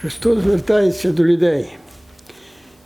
Христос звертається до людей.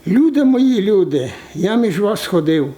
Люди мої, люди, я між вас ходив,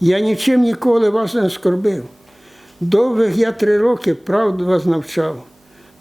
я нічим ніколи вас не скорбив. Довгих я три роки правду вас навчав,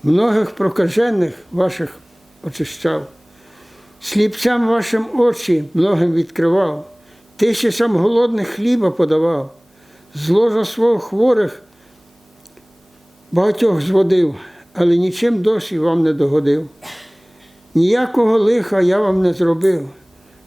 многих прокажених ваших очищав, сліпцям вашим очі многим відкривав, тисячам голодних хліба подавав, з ложа свого хворих багатьох зводив, але нічим досі вам не догодив. Ніякого лиха я вам не зробив,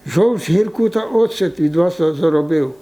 жовч гірку та оцет від вас заробив.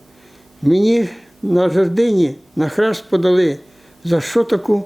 Мені на жердині на хрест подали, за що таку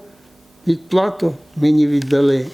відплату мені віддали.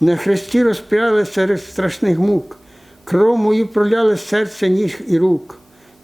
На хресті розп'яли серед страшних мук, кров мою проляли з серця ніг і рук,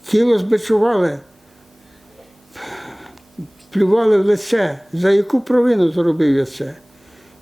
тіло збичували, плювали в лице, за яку провину зробив я це.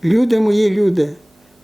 Люди мої, люди,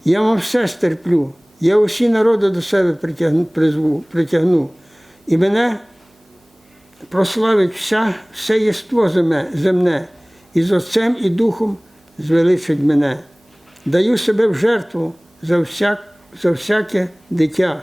я вам все стерплю, я усі народи до себе притягну, призву, притягну. І мене прославить вся, все єство земне, і з Отцем і Духом звеличить мене. Даю себе в жертву за, всяк, за всяке дитя.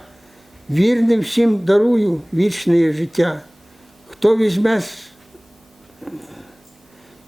Вірним всім дарую вічне життя. Хто візьме з,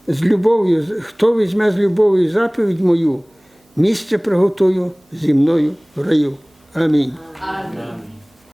з любов'ю, хто візьме з любов'ю заповідь мою, місце приготую зі мною в раю. Амінь. Amen.